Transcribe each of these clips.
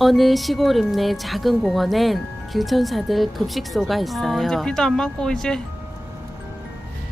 어느 시골 읍내 작은 공원엔 길천사들 급식소가 아, 있어요. 이제 비도 안 맞고 이제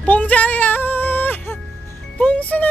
봉자야 봉순아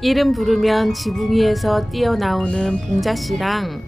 이름 부르면 지붕 위에서 뛰어나오는 봉자 씨랑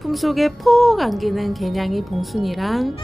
품속에 폭 안기는 개냥이 봉순이랑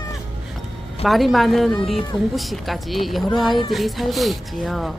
말이 많은 우리 봉구 씨까지 여러 아이들이 살고 있지요.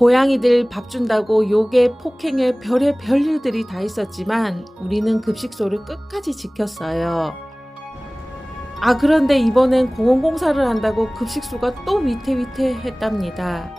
고양이들 밥 준다고 욕에 폭행에 별의 별일들이 다 있었지만 우리는 급식소를 끝까지 지켰어요. 아 그런데 이번엔 공원공사를 한다고 급식소가 또 위태위태했답니다.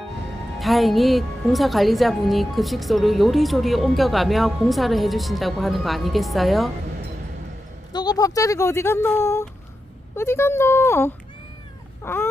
다행히 공사 관리자분이 급식소를 요리조리 옮겨가며 공사를 해주신다고 하는 거 아니겠어요? 너가 밥자리가 어디 갔노? 어디 갔노? 아?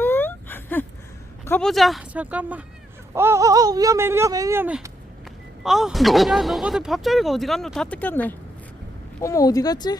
가보자. 잠깐만. 어, 어, 어, 위험해, 위험해, 위험해. 아, 야, 너희들 밥자리가 어디 갔노? 다 뜯겼네. 어머, 어디 갔지?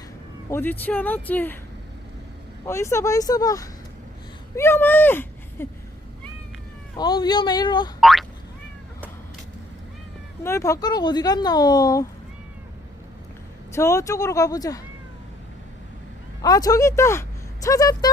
어디 치워놨지? 어, 있어봐, 있어봐. 위험해! 어, 위험해, 일로 와. 너희 밥그릇 어디 갔노? 저쪽으로 가보자. 아, 저기 있다! 찾았다!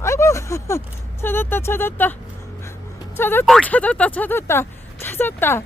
아이고! 찾았다, 찾았다! 찾았다, 찾았다, 찾았다! 찾았다!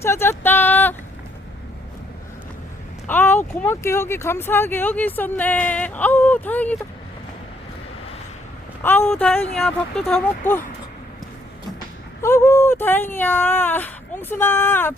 찾았다! 아우, 고맙게 여기, 감사하게 여기 있었네. 아우, 다행이다. 아우, 다행이야. 밥도 다 먹고. 아이고, 다행이야. 뽕순아.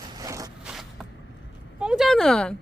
뽕자는?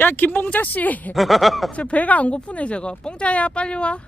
야, 김봉자 씨. 저 배가 안 고프네, 저거. 뽕자야, 빨리 와.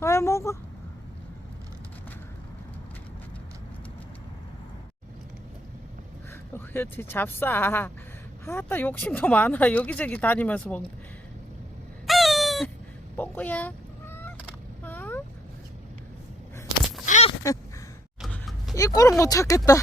아유, 먹어. 여기 잡사. 아따, 욕심도 많아. 여기저기 다니면서 먹. 뽕구야. 어? 이 꼴은 못 찾겠다.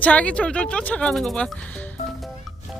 자기 졸졸 쫓아가는 거 봐.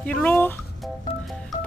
일로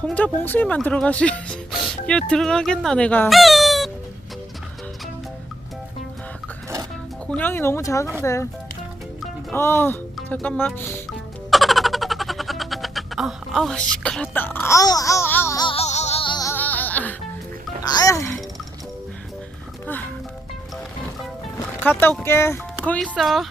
봉자 봉수이만 들어가시. 이거 들어가겠나 내가. 곤양이 너무 작은데. 아 잠깐만. 아, 아, 시끄럽다. 아, 아, 아, 아, 아, 아, 아. 갔다 올게. 거기 있어.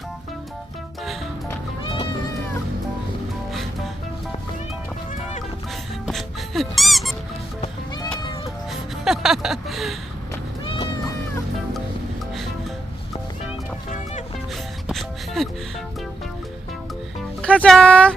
가자.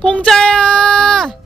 봉자야.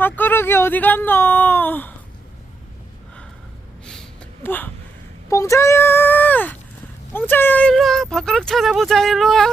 밥그릇이 어디 갔노? 보, 봉자야! 봉자야, 일로 와. 밥그릇 찾아보자, 일로 와.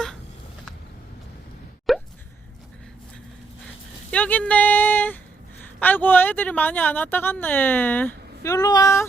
여기 있네. 아이고, 애들이 많이 안 왔다 갔네. 일로 와.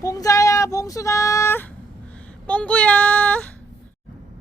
봉자야, 봉순아. 뽕구야.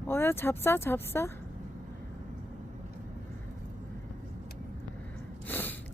어야, 잡사, 잡사.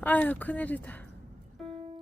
아유 큰일이다.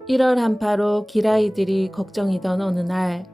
1월 한파로 길아이들이 걱정이던 어느 날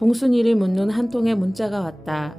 봉순이를 묻는 한 통의 문자가 왔다.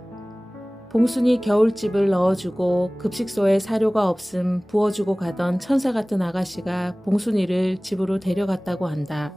봉순이 겨울집을 넣어주고 급식소에 사료가 없음 부어주고 가던 천사 같은 아가씨가 봉순이를 집으로 데려갔다고 한다.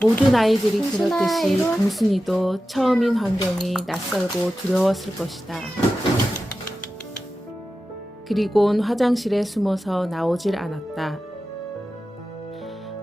모든 아이들이 봉순아, 그렇듯이 이리 와. 봉순이도 처음인 환경이 낯설고 두려웠을 것이다. 그리곤 화장실에 숨어서 나오질 않았다.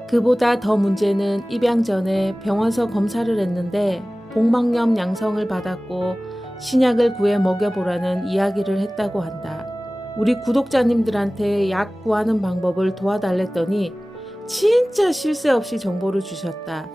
그보다 더 문제는 입양 전에 병원서 검사를 했는데 복막염 양성을 받았고 신약을 구해 먹여보라는 이야기를 했다고 한다. 우리 구독자님들한테 약 구하는 방법을 도와달랬더니 진짜 쉴새 없이 정보를 주셨다.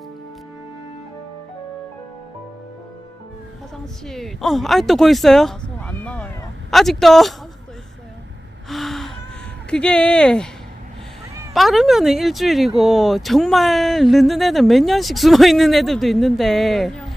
화장실 어, 아직도 거 있어요? 나서 안 나와요. 아직도 아직도 있어요. 그게 빠르면 일주일이고 정말 늦는 애들 몇 년씩 숨어 있는 애들도 있는데 그냥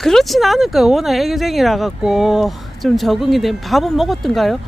그렇진 않을 거예요. 워낙 애교쟁이라 갖고 좀 적응이 된 밥은 먹었던가요?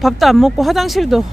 밥도 안 먹고 화장실도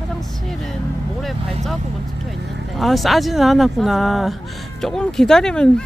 화장실은 모래 발자국은 찍혀 있는데 아 싸지는 않았구나. 조금 기다리면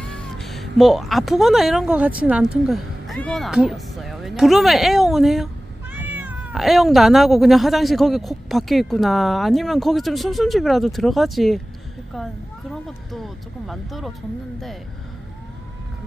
뭐 아프거나 이런 거 같지는 않던가. 그건 부- 아니었어요. 왜냐면 부르면 애용은 해요? 아, 애용도 안 하고 그냥 화장실 거기 콕 박혀 있구나. 아니면 거기 좀 순순집이라도 들어가지. 그러니까 그런 것도 조금 만들어 줬는데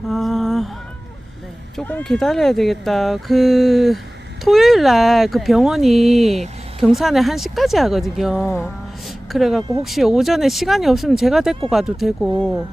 아. 네. 조금 기다려야 되겠다. 그 토요일 날그 네. 병원이 경산에 1시까지 하거든요. 아, 그래갖고 혹시 오전에 시간이 없으면 제가 데리고 가도 되고.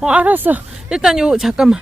아, 어, 알았어. 일단 요, 잠깐만.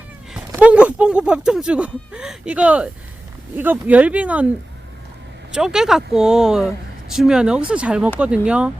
뽕고, 뽕고 밥 좀 주고. 이거, 이거 열빙은 쪼개갖고 주면 억수 잘 먹거든요.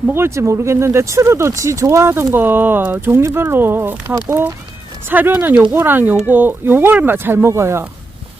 먹을지 모르겠는데, 추루도 지 좋아하던 거 종류별로 하고, 사료는 요거랑 요거, 요걸 마- 잘 먹어요.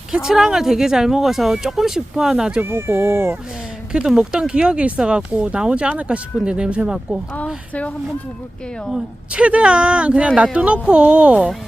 캐치랑을 아. 되게 잘 먹어서 조금씩 부어놔줘 보고, 네. 그래도 먹던 기억이 있어갖고 나오지 않을까 싶은데, 냄새 맡고. 아 제가 한번 더 볼게요. 어, 최대한 그냥 감사해요. 놔둬놓고 네.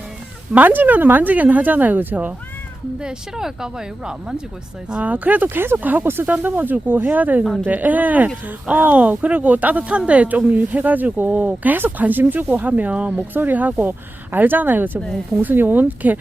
만지면 만지긴 하잖아요, 그죠? 근데 싫어할까봐 일부러 안 만지고 있어요. 지금. 아, 그래도 계속 네. 하고 쓰다듬어주고 해야 되는데, 아, 그렇게 예. 게 좋을까요? 어, 그리고 따뜻한데 아. 좀 해가지고 계속 관심 주고 하면 목소리 하고 알잖아요, 그죠? 네. 봉순이 온 게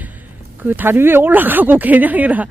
그 다리 위에 올라가고 개냥이라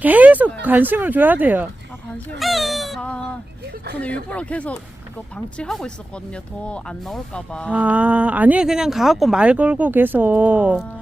계속 관심을 줘야 돼요. 아 관심을 아 저는 일부러 계속 그거 방치하고 있었거든요. 더 안 나올까봐. 아, 아니, 그냥 가갖고 말 걸고 계속 아,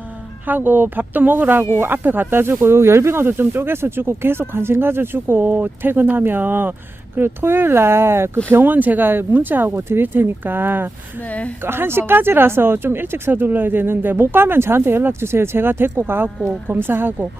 하고 밥도 먹으라고 앞에 갖다 주고 요 열빙어도 좀 쪼개서 주고 계속 관심 가져주고 퇴근하면 그리고 토요일 날 그 병원 제가 문자하고 드릴 테니까 네. 그 한번 1시까지라서 좀 일찍 서둘러야 되는데 못 가면 저한테 연락 주세요. 제가 데리고 가갖고 검사하고.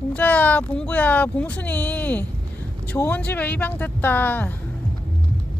봉자야, 봉구야, 봉순이 좋은 집에 입양됐다.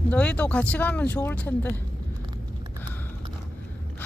너희도 같이 가면 좋을 텐데.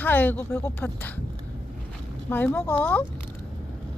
아이고 배고팠다. 많이 먹어,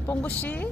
봉구 씨.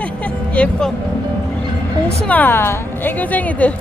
예뻐. 봉순아, 애교쟁이들.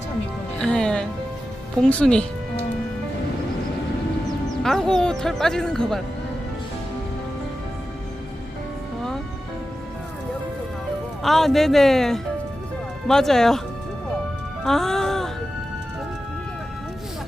참 이쁘네. 예. 봉순이. 아이고, 털 빠지는 거 봐. 어? 아, 네네. 맞아요. 아.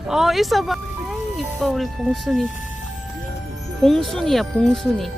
어, 있어봐. 이뻐, 우리 봉순이. 봉순이야, 봉순이.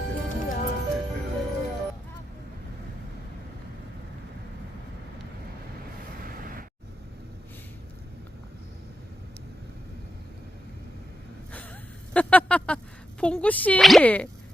봉구 씨,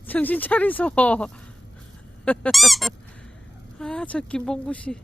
정신 차리소. 아, 저 김봉구 씨.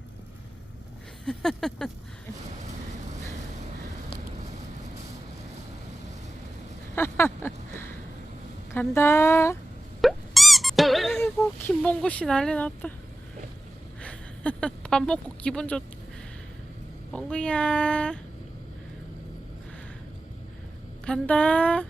간다. 아이고, 김봉구 씨 난리 났다. 밥 먹고 기분 좋. 봉구야. 간다.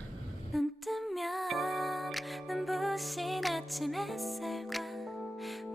눈 뜨면 눈부신 아침 햇살과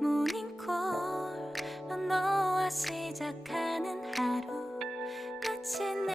모닝콜로 너와 시작하는 하루 마치 내